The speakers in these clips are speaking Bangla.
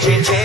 এসেছে।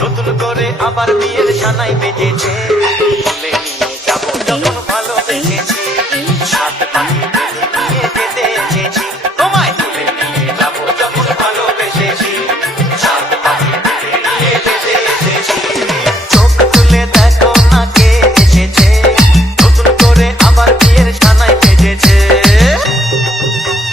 নতুন করে আবার বিয়ের সানাই বেজেছে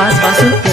Awesome.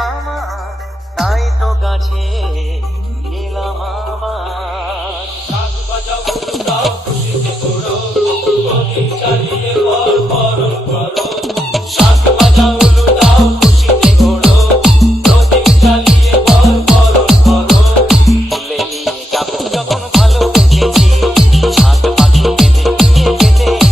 আমার তাই তো গাছে নিলাম আমার।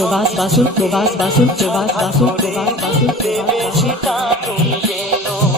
প্রবাস বাসুন প্রবাস বাসুন প্রবাস বাসুন প্রবাস বাসুন প্রবাস বাসুন